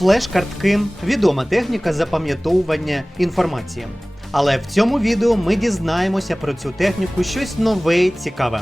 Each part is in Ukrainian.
Флеш-картки відома техніка запам'ятовування інформації. Але в цьому відео ми дізнаємося про цю техніку щось нове і цікаве.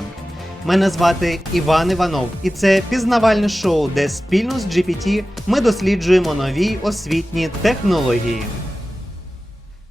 Мене звати Іван Іванов, і це пізнавальне шоу, де спільно з GPT ми досліджуємо нові освітні технології.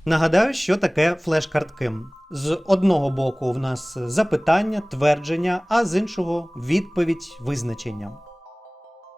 Нагадаю, що таке флеш-картки. З одного боку в нас запитання, твердження, а з іншого відповідь визначення.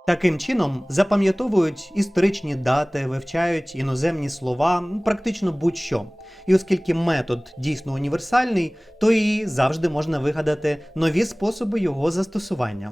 Таким чином запам'ятовують історичні дати, вивчають іноземні слова, ну, практично будь-що. І оскільки метод дійсно універсальний, то і завжди можна вигадати нові способи його застосування.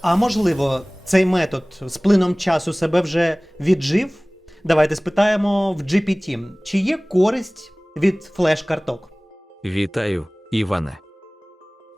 А можливо, цей метод з плином часу себе вже віджив? Давайте спитаємо в GPT, чи є користь від флеш-карток? Вітаю, Іване.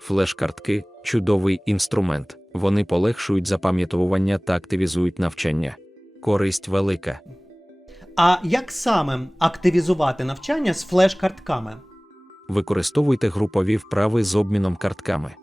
Флеш-картки чудовий інструмент. Вони полегшують запам'ятовування та активізують навчання. Користь велика. А як саме активізувати навчання з флеш-картками? Використовуйте групові вправи з обміном картками.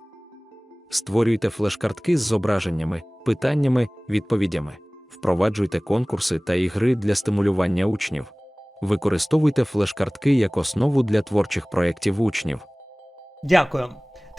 Створюйте флеш-картки з зображеннями, питаннями, відповідями. Впроваджуйте конкурси та ігри для стимулювання учнів. Використовуйте флеш-картки як основу для творчих проєктів учнів. Дякую.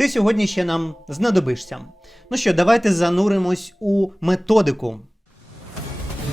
Ти сьогодні ще нам знадобишся. Ну що, давайте зануримось у методику.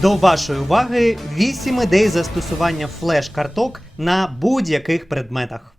До вашої уваги 8 ідей застосування флеш-карток на будь-яких предметах.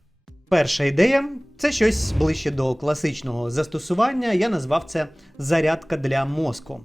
Перша ідея це щось ближче до класичного застосування. Я назвав це зарядка для мозку.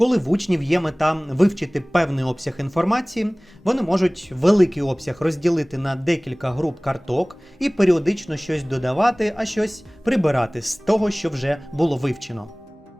Коли в учнів є мета вивчити певний обсяг інформації, вони можуть великий обсяг розділити на декілька груп карток і періодично щось додавати, а щось прибирати з того, що вже було вивчено.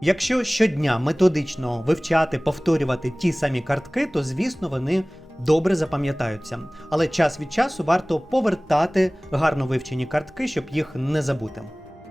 Якщо щодня методично вивчати, повторювати ті самі картки, то звісно вони добре запам'ятаються. Але час від часу варто повертати гарно вивчені картки, щоб їх не забути.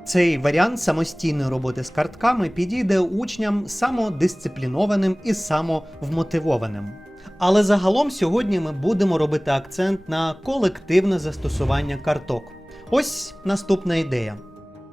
Цей варіант самостійної роботи з картками підійде учням самодисциплінованим і самовмотивованим. Але загалом сьогодні ми будемо робити акцент на колективне застосування карток. Ось наступна ідея.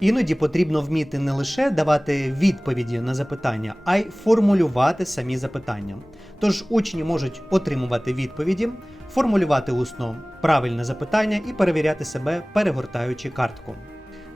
Іноді потрібно вміти не лише давати відповіді на запитання, а й формулювати самі запитання. Тож учні можуть отримувати відповіді, формулювати усно правильне запитання і перевіряти себе, перегортаючи картку.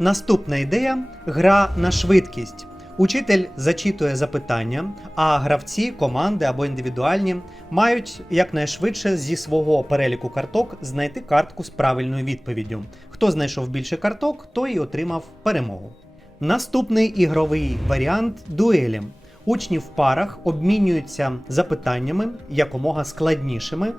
Наступна ідея гра на швидкість. Учитель зачитує запитання, а гравці, команди або індивідуальні мають якнайшвидше зі свого переліку карток знайти картку з правильною відповіддю. Хто знайшов більше карток, той і отримав перемогу. Наступний ігровий варіант дуелі. Учні в парах обмінюються запитаннями якомога складнішими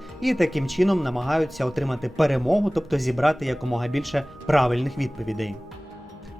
і таким чином намагаються отримати перемогу, тобто зібрати якомога більше правильних відповідей.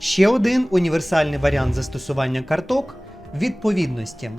Ще один універсальний варіант застосування карток відповідності.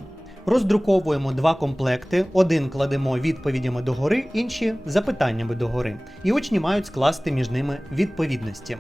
Роздруковуємо два комплекти: один кладемо відповідями догори, інші запитаннями догори. І учні мають скласти між ними відповідності.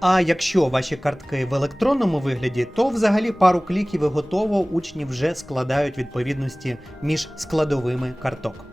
А якщо ваші картки в електронному вигляді, то взагалі пару кліків і готово учні вже складають відповідності між складовими карток.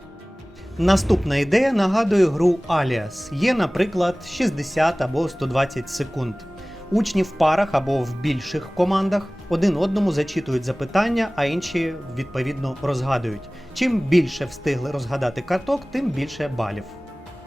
Наступна ідея нагадує гру Alias. Є, наприклад, 60 або 120 секунд. Учні в парах або в більших командах один одному зачитують запитання, а інші відповідно розгадують. Чим більше встигли розгадати карток, тим більше балів.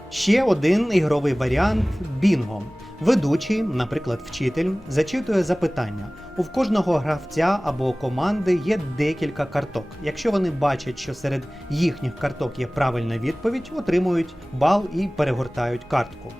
Ще один ігровий варіант бінго. Ведучий, наприклад, вчитель, зачитує запитання. У кожного гравця або команди є декілька карток. Якщо вони бачать, що серед їхніх карток є правильна відповідь, отримують бал і перегортають картку.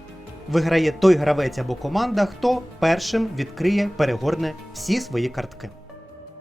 Виграє той гравець або команда, хто першим відкриє, перегорне всі свої картки.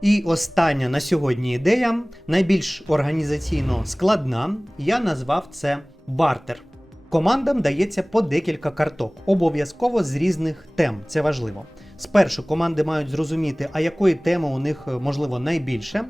І остання на сьогодні ідея, найбільш організаційно складна, я назвав це бартер. Командам дається по декілька карток, обов'язково з різних тем, це важливо. Спершу команди мають зрозуміти, а якої теми у них можливо найбільше.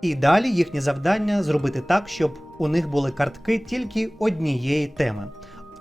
І далі їхнє завдання зробити так, щоб у них були картки тільки однієї теми.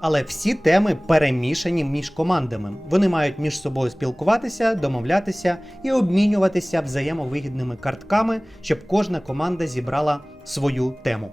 Але всі теми перемішані між командами. Вони мають між собою спілкуватися, домовлятися і обмінюватися взаємовигідними картками, щоб кожна команда зібрала свою тему.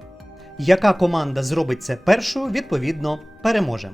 Яка команда зробить це першою, відповідно, переможе.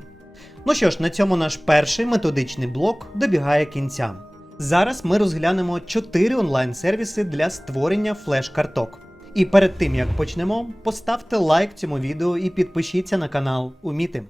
Ну що ж, на цьому наш перший методичний блок добігає кінця. Зараз ми розглянемо чотири онлайн-сервіси для створення флеш-карток. І перед тим як почнемо, поставте лайк цьому відео і підпишіться на канал Уміти.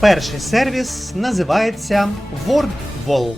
Перший сервіс називається WordWall.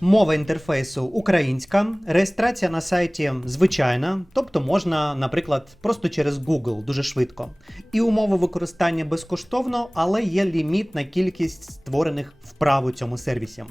Мова інтерфейсу українська, реєстрація на сайті звичайна, тобто можна, наприклад, просто через Google дуже швидко. І умови використання безкоштовно, але є ліміт на кількість створених вправ у цьому сервісі.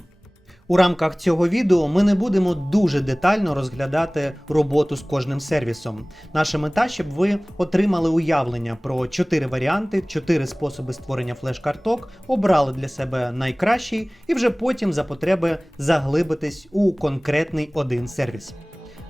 У рамках цього відео ми не будемо дуже детально розглядати роботу з кожним сервісом. Наша мета, щоб ви отримали уявлення про чотири варіанти, чотири способи створення флеш-карток, обрали для себе найкращий і вже потім за потреби заглибитись у конкретний один сервіс.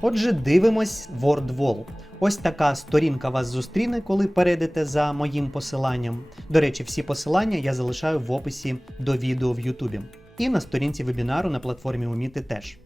Отже, дивимось WordWall. Ось така сторінка вас зустріне, коли перейдете за моїм посиланням. До речі, всі посилання я залишаю в описі до відео в Ютубі і на сторінці вебінару на платформі Уміти теж.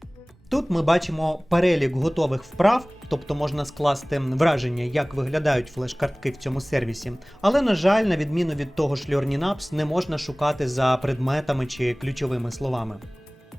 Тут ми бачимо перелік готових вправ, тобто можна скласти враження, як виглядають флеш-картки в цьому сервісі. Але, на жаль, на відміну від того ж Learning не можна шукати за предметами чи ключовими словами.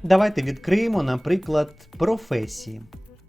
Давайте відкриємо, наприклад, професії.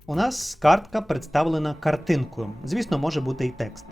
У нас картка представлена картинкою. Звісно, може бути і текст.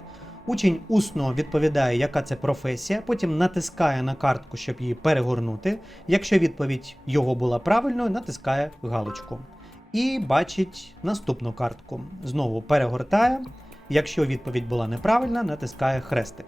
Учень усно відповідає, яка це професія, потім натискає на картку, щоб її перегорнути. Якщо відповідь його була правильною, натискає галочку. І бачить наступну картку. Знову перегортає. Якщо відповідь була неправильна, натискає хрестик.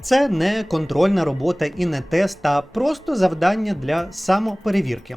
Це не контрольна робота і не тест, а просто завдання для самоперевірки.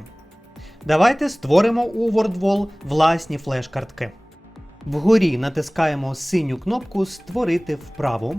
Давайте створимо у WordWall власні флеш-картки. Вгорі натискаємо синю кнопку Створити вправу.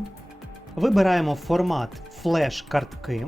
Вибираємо формат флеш-картки.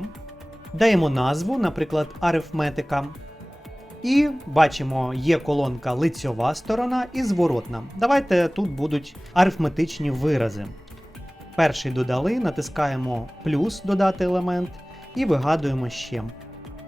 Даємо назву, наприклад, арифметика. І бачимо, є колонка лицьова сторона і зворотна. Давайте тут будуть арифметичні вирази. Перший додали, натискаємо плюс додати елемент і вигадуємо ще.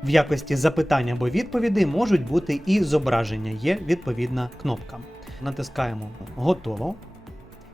В якості запитання або відповідей можуть бути і зображення, є відповідна кнопка. Натискаємо готово.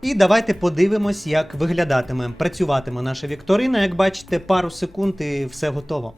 І давайте подивимось, як виглядатиме, працюватиме наша вікторина. Як бачите, пару секунд і все готово.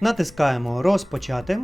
Натискаємо розпочати.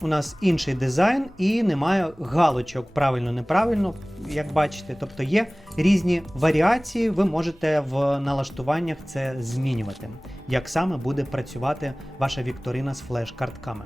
У нас інший дизайн і немає галочок правильно-неправильно, як бачите. Тобто є різні варіації, ви можете в налаштуваннях це змінювати, як саме буде працювати ваша вікторина з флеш-картками.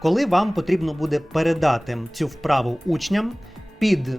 Коли вам потрібно буде передати цю вправу учням, під е,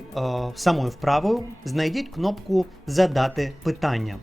самою вправою знайдіть кнопку Задати питання.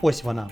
Ось вона.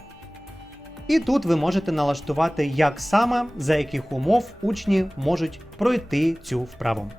І тут ви можете налаштувати, як саме, за яких умов учні можуть пройти цю вправу.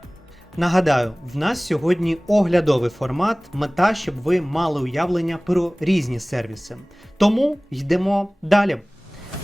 Нагадаю, в нас сьогодні оглядовий формат, мета, щоб ви мали уявлення про різні сервіси. Тому йдемо далі.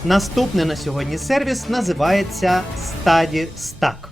Наступний на сьогодні сервіс називається StudyStack.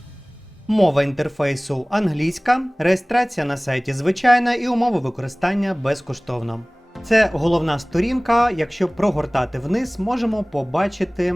Мова інтерфейсу англійська, реєстрація на сайті звичайна і умови використання безкоштовно. Це головна сторінка. Якщо прогортати вниз, можемо побачити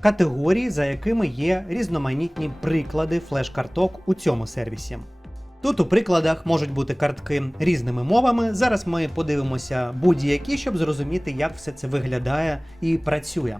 категорії, за якими є різноманітні приклади флеш-карток у цьому сервісі. Тут у прикладах можуть бути картки різними мовами. Зараз ми подивимося будь-які, щоб зрозуміти, як все це виглядає і працює.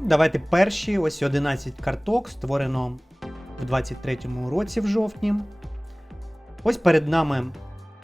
Давайте перші, ось 11 карток, створено в 23-му році в жовтні. Ось перед нами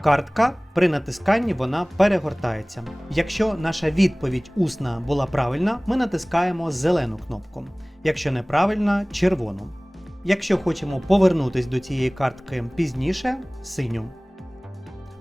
картка. При натисканні вона перегортається. Якщо наша відповідь усна була правильна, ми натискаємо зелену кнопку. Якщо неправильна червону. Якщо хочемо повернутися до цієї картки пізніше, синю.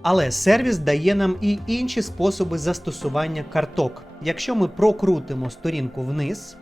Але сервіс дає нам і інші способи застосування карток. Якщо ми прокрутимо сторінку вниз,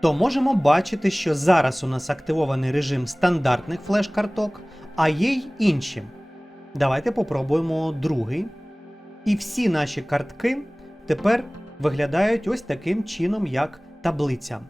то можемо бачити, що зараз у нас активований режим стандартних флеш-карток, а є й інші. Давайте попробуємо другий. І всі наші картки тепер виглядають ось таким чином, як таблиця.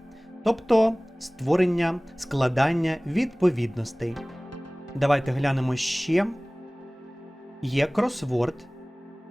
Тобто створення, складання відповідностей. Давайте глянемо ще. Є кросворд.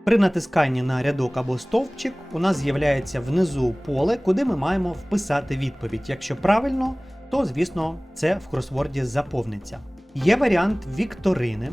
При натисканні на рядок або стовпчик у нас з'являється внизу поле, куди ми маємо вписати відповідь. Якщо правильно, то, звісно, це в кросворді заповниться. Є варіант вікторини,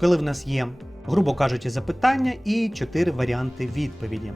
коли в нас є, грубо кажучи, запитання і чотири варіанти відповіді.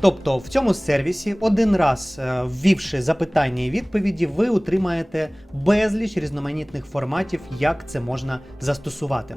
Тобто в цьому сервісі один раз е, ввівши запитання і відповіді, ви отримаєте безліч різноманітних форматів, як це можна застосувати.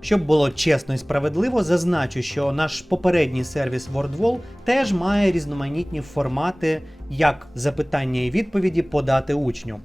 Щоб було чесно і справедливо, зазначу, що наш попередній сервіс WordWall теж має різноманітні формати, як запитання і відповіді подати учню.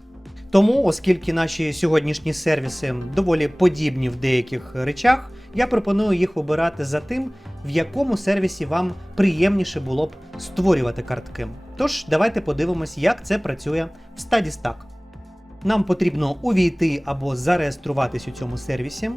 Тому, оскільки наші сьогоднішні сервіси доволі подібні в деяких речах, я пропоную їх обирати за тим, в якому сервісі вам приємніше було б створювати картки. Тож, давайте подивимось, як це працює в StudyStack. Нам потрібно увійти або зареєструватись у цьому сервісі.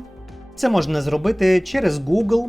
Це можна зробити через Google,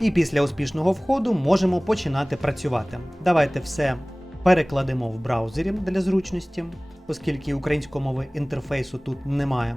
і після успішного входу можемо починати працювати. Давайте все перекладемо в браузері для зручності, оскільки української мови інтерфейсу тут немає.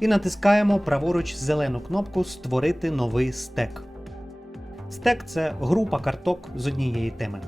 І натискаємо праворуч зелену кнопку Створити новий стек. Стек це група карток з однієї теми.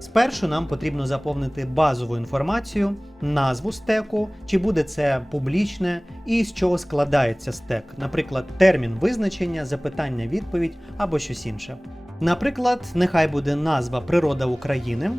Спершу нам потрібно заповнити базову інформацію, назву стеку, чи буде це публічне і з чого складається стек, наприклад, термін визначення, запитання, відповідь або щось інше. Наприклад, нехай буде назва Природа України,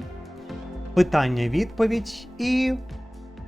питання, відповідь, і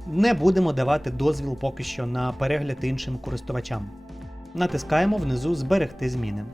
не будемо давати дозвіл поки що на перегляд іншим користувачам. Натискаємо внизу Зберегти зміни.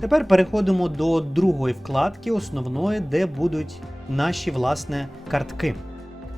Тепер переходимо до другої вкладки, основної, де будуть наші власне картки.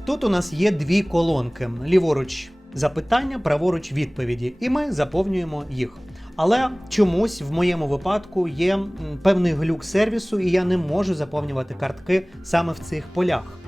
Тут у нас є дві колонки: ліворуч запитання, праворуч відповіді, і ми заповнюємо їх. Але чомусь в моєму випадку є певний глюк сервісу, і я не можу заповнювати картки саме в цих полях.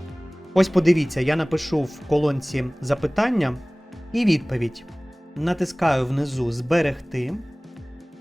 Ось подивіться, я напишу в колонці запитання і відповідь. Натискаю внизу Зберегти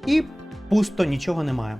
і пусто нічого немає.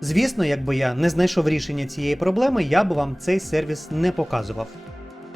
Звісно, якби я не знайшов рішення цієї проблеми, я б вам цей сервіс не показував.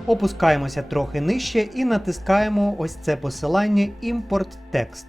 Опускаємося трохи нижче і натискаємо ось це посилання Import Text.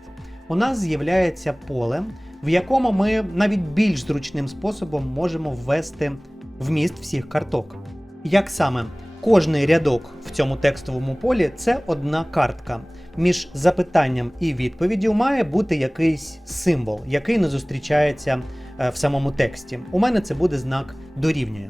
У нас з'являється поле, в якому ми навіть більш зручним способом можемо ввести вміст всіх карток. Як саме? Кожний рядок в цьому текстовому полі це одна картка. Між запитанням і відповіддю має бути якийсь символ, який не зустрічається е, в самому тексті. У мене це буде знак дорівнює.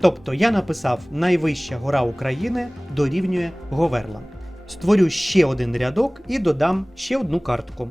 Тобто я написав найвища гора України дорівнює Говерла. Створю ще один рядок і додам ще одну картку.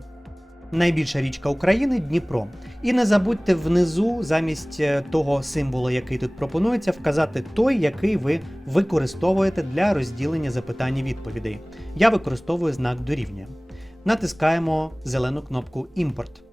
Найбільша річка України Дніпро. І не забудьте внизу, замість е, того символу, який тут пропонується, вказати той, який ви використовуєте для розділення запитань і відповідей. Я використовую знак дорівнює. Натискаємо зелену кнопку Імпорт.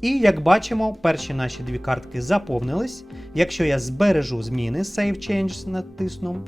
І як бачимо, перші наші дві картки заповнились. Якщо я збережу зміни Save Changes натисну,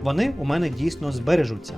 вони у мене дійсно збережуться.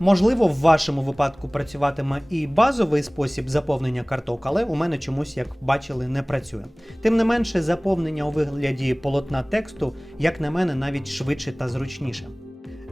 Можливо, в вашому випадку працюватиме і базовий спосіб заповнення карток, але у мене чомусь, як бачили, не працює. Тим не менше, заповнення у вигляді полотна тексту, як на мене, навіть швидше та зручніше.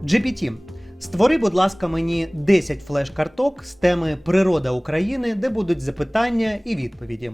GPT. Створи, будь ласка, мені 10 флеш-карток з теми Природа України, де будуть запитання і відповіді.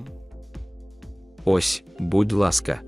Ось, будь ласка.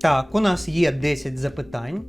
Так, у нас є 10 запитань,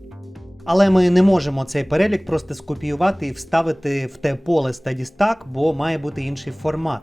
але ми не можемо цей перелік просто скопіювати і вставити в те поле StudyStack, бо має бути інший формат.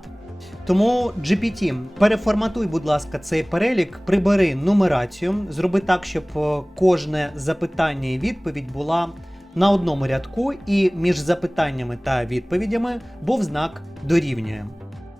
Тому GPT, переформатуй, будь ласка, цей перелік, прибери нумерацію, зроби так, щоб е, кожне запитання і відповідь була на одному рядку, і між запитаннями та відповідями був знак дорівнює.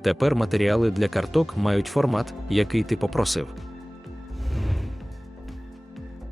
Тепер матеріали для карток мають формат, який ти попросив.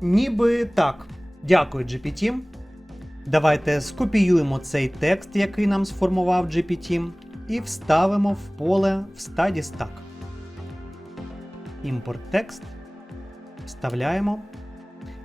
Ніби так. Дякую, GPT. Давайте скопіюємо цей текст, який нам сформував GPT, і вставимо в поле в StudyStack. Імпорт текст. Вставляємо.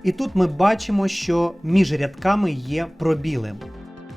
І тут ми бачимо, що між рядками є пробіли.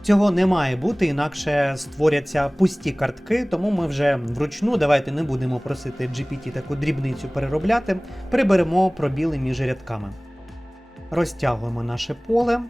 Цього не має бути, інакше створяться пусті картки, тому ми вже вручну давайте не будемо просити GPT таку дрібницю переробляти. Приберемо пробіли між рядками. Розтягуємо наше поле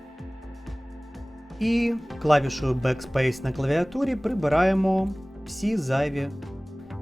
і клавішою Backspace на клавіатурі прибираємо всі зайві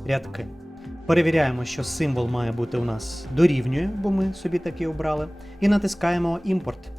рядки. Перевіряємо, що символ має бути у нас дорівнює, бо ми собі такий обрали, і натискаємо імпорт.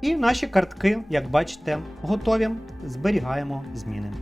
І наші картки, як бачите, готові. Зберігаємо зміни.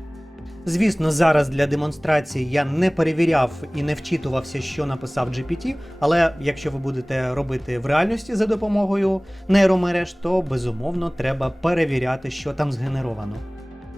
Звісно, зараз для демонстрації я не перевіряв і не вчитувався, що написав GPT, але якщо ви будете робити в реальності за допомогою нейромереж, то безумовно треба перевіряти, що там згенеровано.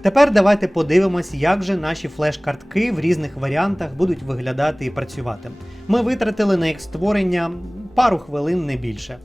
Тепер давайте подивимось, як же наші флеш-картки в різних варіантах будуть виглядати і працювати. Ми витратили на їх створення пару хвилин не більше.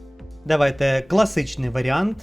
Давайте класичний варіант.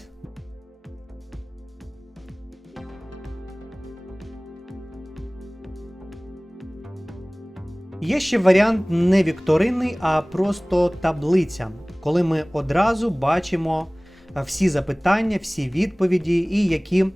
Є ще варіант не вікторинний, а просто таблиця, коли ми одразу бачимо е, всі запитання, всі відповіді, і які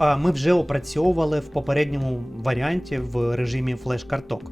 е, ми вже опрацьовували в попередньому варіанті в режимі флеш-карток.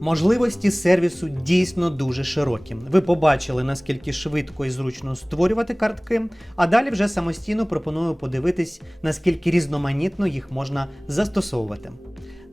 Можливості сервісу дійсно дуже широкі. Ви побачили, наскільки швидко і зручно створювати картки, а далі вже самостійно пропоную подивитись, наскільки різноманітно їх можна застосовувати.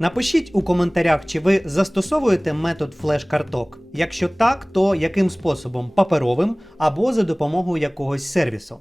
Напишіть у коментарях, чи ви застосовуєте метод флеш-карток. Якщо так, то яким способом паперовим або за допомогою якогось сервісу.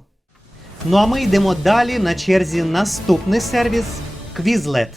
Ну а ми йдемо далі на черзі наступний сервіс Quizlet.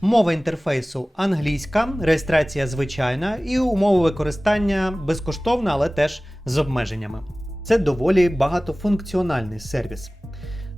Мова інтерфейсу англійська, реєстрація звичайна і умови використання безкоштовна, але теж з обмеженнями. Це доволі багатофункціональний сервіс.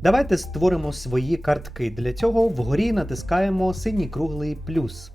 Давайте створимо свої картки. Для цього вгорі натискаємо синій круглий плюс.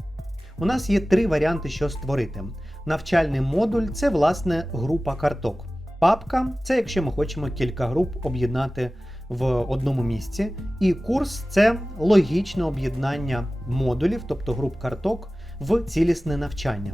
У нас є три варіанти, що створити. Навчальний модуль це власне група карток. Папка це якщо ми хочемо кілька груп об'єднати в одному місці. І курс це логічне об'єднання модулів, тобто груп карток, в цілісне навчання.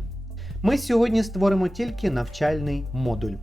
Ми сьогодні створимо тільки навчальний модуль.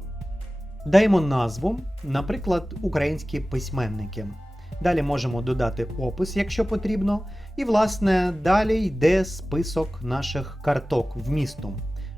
Даємо назву, наприклад, українські письменники. Далі можемо додати опис, якщо потрібно. І, власне, далі йде список наших карток вмісту.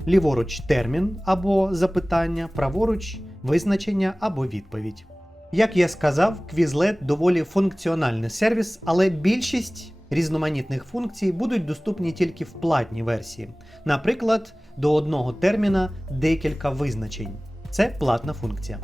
Ліворуч термін або запитання, праворуч визначення або відповідь. Як я сказав, Quizlet доволі функціональний сервіс, але більшість різноманітних функцій будуть доступні тільки в платній версії. Наприклад, до одного терміна декілька визначень. Це платна функція.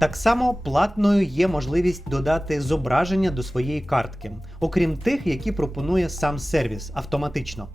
Так само платною є можливість додати зображення до своєї картки, окрім тих, які пропонує сам сервіс автоматично.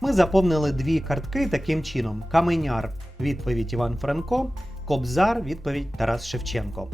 Ми заповнили дві картки таким чином: Каменяр відповідь Іван Франко, Кобзар відповідь Тарас Шевченко.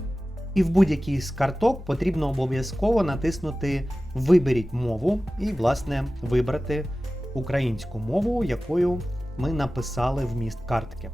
І в будь-якій з карток потрібно обов'язково натиснути Виберіть мову і, власне, вибрати українську мову, якою ми написали вміст картки.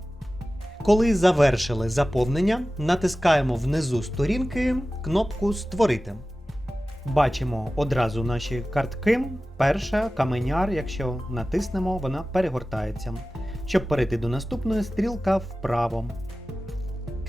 Коли завершили заповнення, натискаємо внизу сторінки кнопку Створити. Бачимо одразу наші картки. Перша каменяр, якщо натиснемо, вона перегортається. Щоб перейти до наступної, стрілка вправо.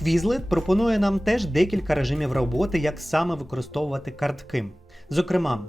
Quizlet пропонує нам теж декілька режимів роботи, як саме використовувати картки. Зокрема,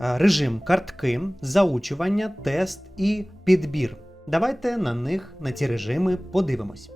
е, режим картки, заучування, тест і підбір. Давайте на них, на ці режими подивимось.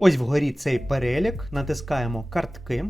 Ось вгорі цей перелік, натискаємо картки.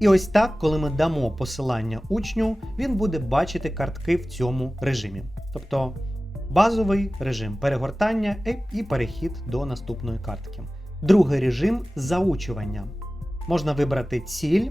І ось так, коли ми дамо посилання учню, він буде бачити картки в цьому режимі. Тобто базовий режим перегортання і- перехід до наступної картки. Другий режим заучування. Можна вибрати ціль,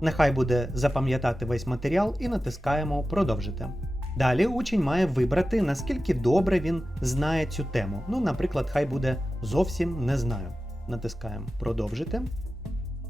нехай буде запам'ятати весь матеріал, і натискаємо Продовжити. Далі учень має вибрати, наскільки добре він знає цю тему. Ну, наприклад, хай буде зовсім не знаю. Натискаємо Продовжити.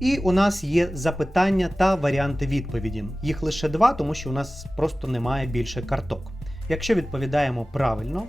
І у нас є запитання та варіанти відповіді. Їх лише два, тому що у нас просто немає більше карток. Якщо відповідаємо правильно,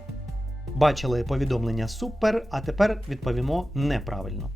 бачили повідомлення супер, а тепер відповімо неправильно.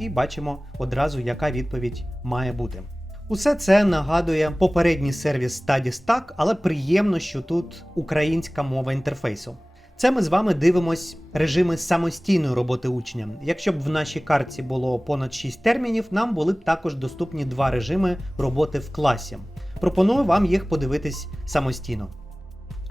І бачимо одразу, яка відповідь має бути. Усе це нагадує попередній сервіс StudyStack, але приємно, що тут українська мова інтерфейсу. Це ми з вами дивимось режими самостійної роботи учня. Якщо б в нашій картці було понад 6 термінів, нам були б також доступні два режими роботи в класі. Пропоную вам їх подивитись самостійно.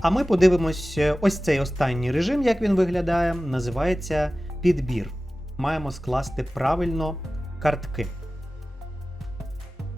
А ми подивимось е, ось цей останній режим, як він виглядає, називається підбір. Маємо скласти правильно картки.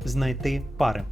Знайти пари.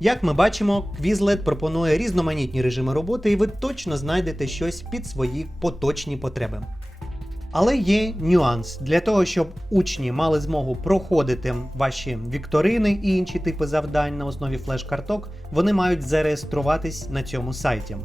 Як ми бачимо, Quizlet пропонує різноманітні режими роботи, і ви точно знайдете щось під свої поточні потреби. Але є нюанс для того, щоб учні мали змогу проходити ваші вікторини і інші типи завдань на основі флеш-карток, вони мають зареєструватись на цьому сайті.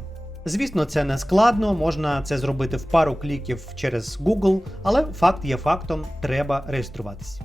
Звісно, це не складно, можна це зробити в пару кліків через Google, але факт є фактом, треба реєструватися.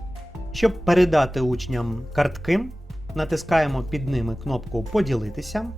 Щоб передати учням картки, натискаємо під ними кнопку Поділитися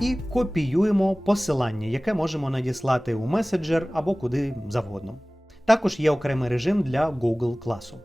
і копіюємо посилання, яке можемо надіслати у меседжер або куди завгодно. Також є окремий режим для Google класу.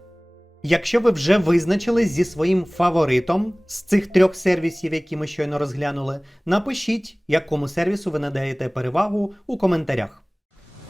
Якщо ви вже визначились зі своїм фаворитом з цих трьох сервісів, які ми щойно розглянули, напишіть, якому сервісу ви надаєте перевагу у коментарях.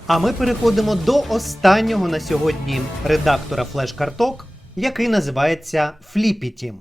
А ми переходимо до останнього на сьогодні редактора флеш-карток, який називається Flippity.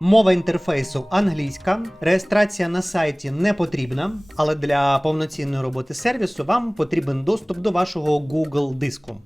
Мова інтерфейсу англійська, реєстрація на сайті не потрібна, але для повноцінної роботи сервісу вам потрібен доступ до вашого Google диску.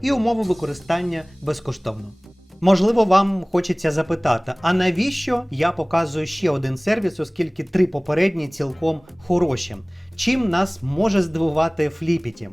І умови використання безкоштовно. Можливо, вам хочеться запитати, а навіщо я показую ще один сервіс, оскільки три попередні цілком хороші? Чим нас може здивувати Flippity?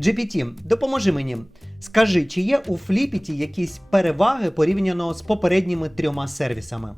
GPT, допоможи мені. Скажи, чи є у Flippity якісь переваги порівняно з попередніми трьома сервісами?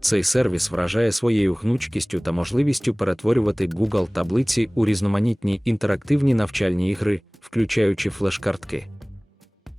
Цей сервіс вражає своєю гнучкістю та можливістю перетворювати Google таблиці у різноманітні інтерактивні навчальні ігри, включаючи флеш-картки.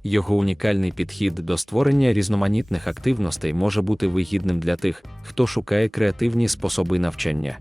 Його унікальний підхід до створення різноманітних активностей може бути вигідним для тих, хто шукає креативні способи навчання.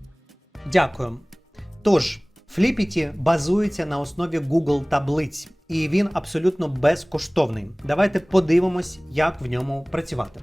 Дякую. Тож, Flippity базується на основі Google таблиць, і він абсолютно безкоштовний. Давайте подивимось, як в ньому працювати.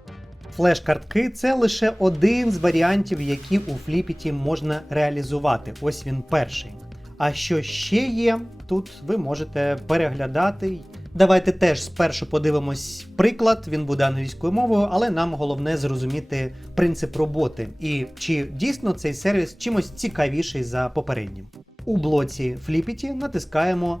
Флеш-картки це лише один з варіантів, які у Flippity можна реалізувати. Ось він перший. А що ще є, тут ви можете переглядати. Давайте теж спершу подивимось приклад, він буде англійською мовою, але нам головне зрозуміти принцип роботи і чи дійсно цей сервіс чимось цікавіший за попереднім. У блоці Flippity натискаємо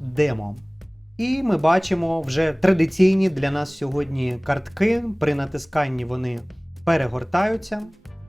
Демо. І ми бачимо вже традиційні для нас сьогодні картки. При натисканні вони перегортаються.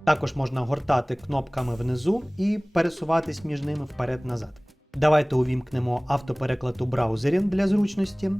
Також можна гортати кнопками внизу і пересуватись між ними вперед-назад. Давайте увімкнемо автопереклад у браузері для зручності.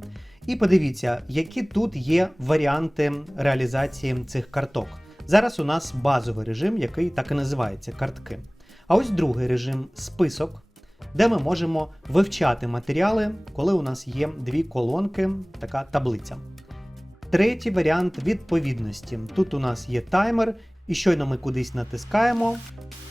І подивіться, які тут є варіанти реалізації цих карток. Зараз у нас базовий режим, який так і називається картки. А ось другий режим список, де ми можемо вивчати матеріали, коли у нас є дві колонки, така таблиця. Третій варіант відповідності. Тут у нас є таймер, і щойно ми кудись натискаємо,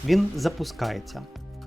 він запускається.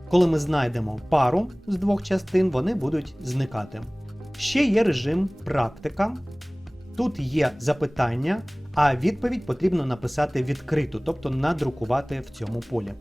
Коли ми знайдемо пару з двох частин, вони будуть зникати. Ще є режим практика. Тут є запитання, а відповідь потрібно написати відкриту, тобто надрукувати в цьому полі.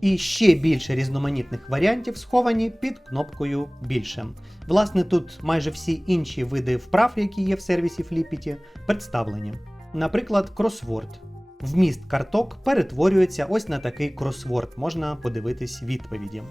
І ще більше різноманітних варіантів сховані під кнопкою Більше. Власне, тут майже всі інші види вправ, які є в сервісі Flippity, представлені. Наприклад, кросворд. Вміст карток перетворюється ось на такий кросворд, можна подивитись відповіді.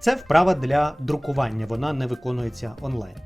Це вправа для друкування, вона не виконується онлайн.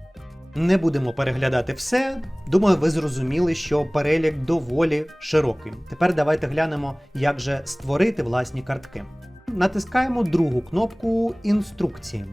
Не будемо переглядати все. Думаю, ви зрозуміли, що перелік доволі широкий. Тепер давайте глянемо, як же створити власні картки. Натискаємо другу кнопку інструкції.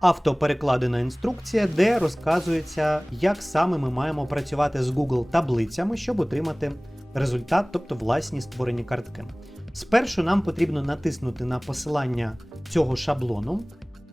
Автоперекладена інструкція, де розказується, як саме ми маємо працювати з Google таблицями, щоб отримати результат, тобто власні створені картки. Спершу нам потрібно натиснути на посилання цього шаблону.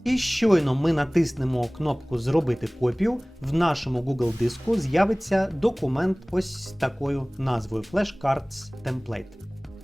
І щойно ми натиснемо кнопку Зробити копію, в нашому Google диску з'явиться документ ось з такою назвою Flashcards Template.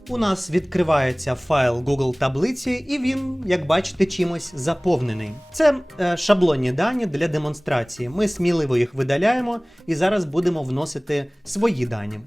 У нас відкривається файл Google таблиці, і він, як бачите, чимось заповнений. Це е, шаблонні дані для демонстрації. Ми сміливо їх видаляємо і зараз будемо вносити свої дані.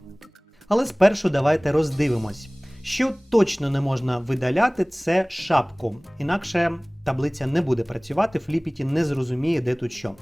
Але спершу давайте роздивимось. Що точно не можна видаляти, це шапку. Інакше таблиця не буде працювати, Flippity не зрозуміє, де тут що.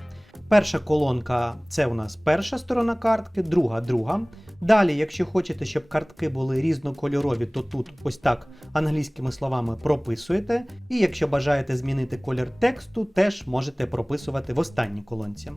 Перша колонка це у нас перша сторона картки, друга друга. Далі, якщо хочете, щоб картки були різнокольорові, то тут ось так англійськими словами прописуєте. І якщо бажаєте змінити колір тексту, теж можете прописувати в останній колонці.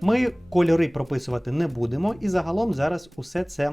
Ми кольори прописувати не будемо, і загалом зараз усе це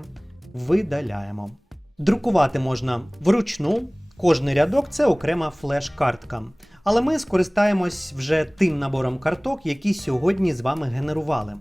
видаляємо. Друкувати можна вручну, кожний рядок це окрема флеш-картка. Але ми скористаємось вже тим набором карток, які сьогодні з вами генерували.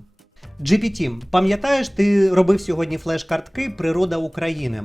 GPT, пам'ятаєш, ти робив сьогодні флеш-картки Природа України.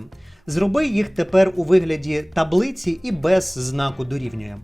Зроби їх тепер у вигляді таблиці і без знаку дорівнює.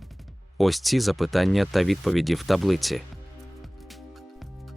Ось ці запитання та відповіді в таблиці.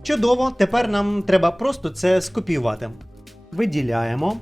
Чудово, тепер нам треба просто це скопіювати. Виділяємо,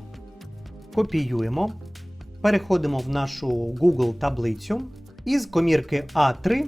копіюємо, переходимо в нашу Google таблицю і з комірки А3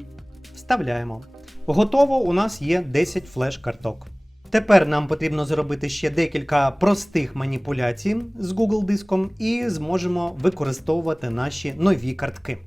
вставляємо. Готово, у нас є 10 флеш-карток. Тепер нам потрібно зробити ще декілька простих маніпуляцій з Google диском і зможемо використовувати наші нові картки.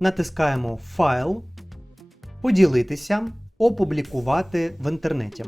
Натискаємо Файл, поділитися, опублікувати в інтернеті.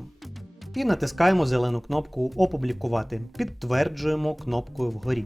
І натискаємо зелену кнопку Опублікувати. Підтверджуємо кнопкою вгорі.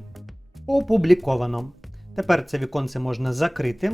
Опубліковано. Тепер це віконце можна закрити.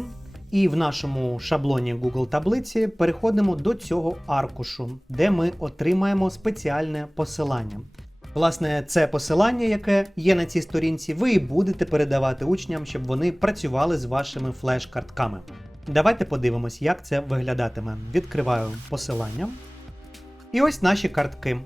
І в нашому шаблоні Google таблиці переходимо до цього аркушу, де ми отримаємо спеціальне посилання. Власне, це посилання, яке є на цій сторінці, ви і будете передавати учням, щоб вони працювали з вашими флеш-картками. Давайте подивимось, як це виглядатиме. Відкриваю посилання. І ось наші картки.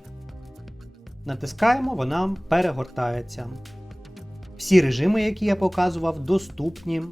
Натискаємо, вона перегортається. Всі режими, які я показував, доступні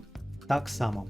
так само.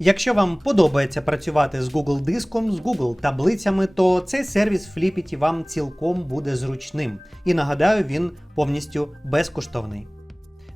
Якщо вам подобається працювати з Google диском, з Google таблицями, то цей сервіс Flippity вам цілком буде зручним. І нагадаю, він повністю безкоштовний.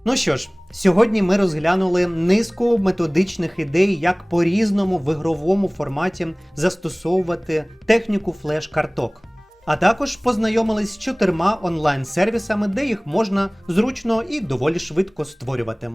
Ну що ж, сьогодні ми розглянули низку методичних ідей, як по-різному в ігровому форматі застосовувати техніку флеш-карток. А також познайомились з чотирма онлайн-сервісами, де їх можна зручно і доволі швидко створювати.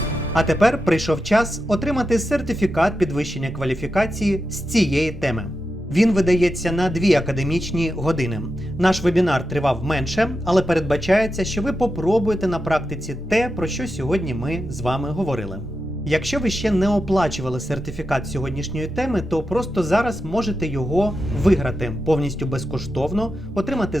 А тепер прийшов час отримати сертифікат підвищення кваліфікації з цієї теми. Він видається на дві академічні години. Наш вебінар тривав менше, але передбачається, що ви попробуєте на практиці те, про що сьогодні ми з вами говорили. Якщо ви ще не оплачували сертифікат сьогоднішньої теми, то просто зараз можете його виграти повністю безкоштовно, отримати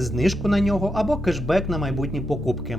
знижку на нього або кешбек на майбутні покупки.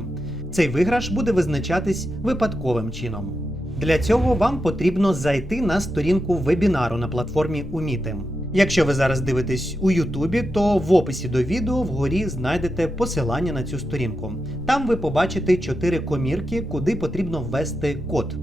Цей виграш буде визначатись випадковим чином. Для цього вам потрібно зайти на сторінку вебінару на платформі Уміти. Якщо ви зараз дивитесь у Ютубі, то в описі до відео вгорі знайдете посилання на цю сторінку. Там ви побачите 4 комірки, куди потрібно ввести код.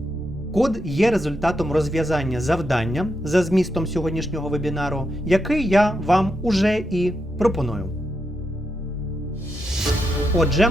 Код є результатом розв'язання завдання за змістом сьогоднішнього вебінару, який я вам уже і пропоную. Отже,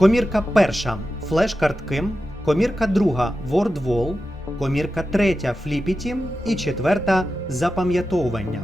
комірка перша флеш-картки, комірка друга WordWall, комірка третя Flippity і четверта запам'ятовування.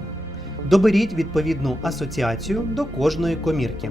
Доберіть відповідну асоціацію до кожної комірки.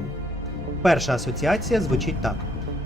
Перша асоціація звучить так: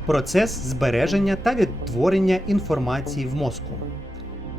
процес збереження та відтворення інформації в мозку.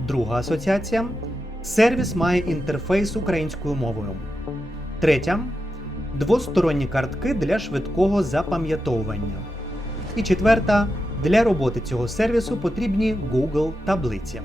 Друга асоціація сервіс має інтерфейс українською мовою. Третя двосторонні картки для швидкого запам'ятовування. І четверта для роботи цього сервісу потрібні Google таблиці.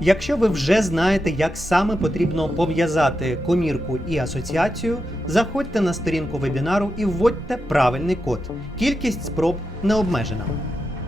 Якщо ви вже знаєте, як саме потрібно пов'язати комірку і асоціацію, заходьте на сторінку вебінару і вводьте правильний код. Кількість спроб не обмежена.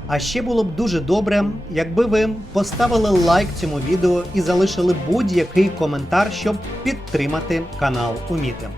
А ще було б дуже добре, якби ви поставили лайк цьому відео і залишили будь-який коментар, щоб підтримати канал Уміти.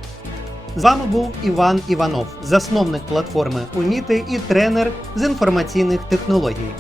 З вами був Іван Іванов, засновник платформи Уміти і тренер з інформаційних технологій.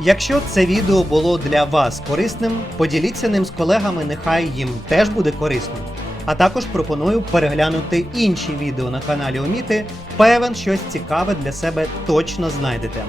Якщо це відео було для вас корисним, поділіться ним з колегами, нехай їм теж буде корисним. А також пропоную переглянути інші відео на каналі Уміти. Певен, щось цікаве для себе точно знайдете.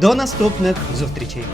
До наступних зустрічей!